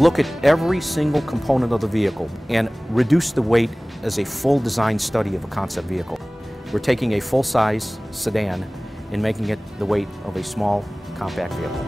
Look at every single component of the vehicle and reduce the weight as a full design study of a concept vehicle. We're taking a full-size sedan and making it the weight of a small compact vehicle.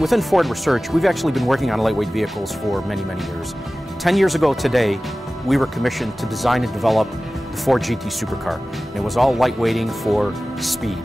Within Ford Research, we've actually been working on lightweight vehicles for many, many years. Ten years ago today, we were commissioned to design and develop the Ford GT Supercar. And It was all lightweighting for speed.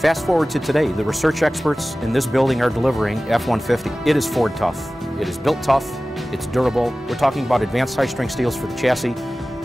Fast forward to today, the research experts in this building are delivering F-150. It is Ford tough. It is built tough, it's durable. We're talking about advanced high-strength steels for the chassis,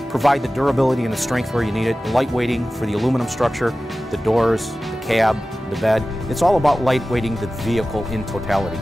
provide the durability and the strength where you need it, lightweighting for the aluminum structure, the doors, the cab, the bed. It's all about lightweighting the vehicle in totality.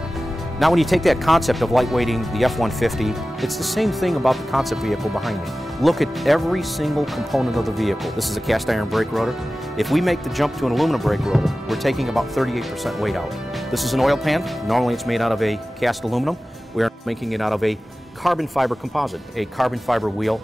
Now when you take that concept of lightweighting the F-150, it's the same thing about the concept vehicle behind me. Look at every single component of the vehicle. This is a cast iron brake rotor. If we make the jump to an aluminum brake rotor, we're taking about 38% weight out. This is an oil pan. Normally it's made out of a cast aluminum. We are making it out of a carbon fiber composite, a carbon fiber wheel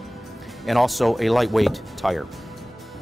and also a lightweight tire.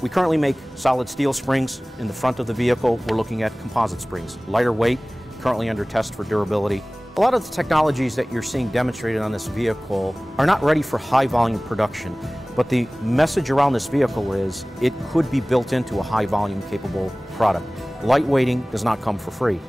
We currently make solid steel springs in the front of the vehicle. We're looking at composite springs, lighter weight, currently under test for durability. A lot of the technologies that you're seeing demonstrated on this vehicle are not ready for high volume production, but the message around this vehicle is it could be built into a high volume capable product. Lightweighting does not come for free.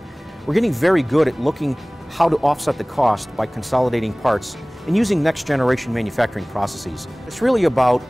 We're getting very good at looking how to offset the cost by consolidating parts and using next generation manufacturing processes. It's really about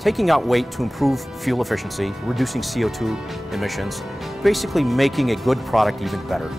taking out weight to improve fuel efficiency, reducing CO2 emissions, basically making a good product even better.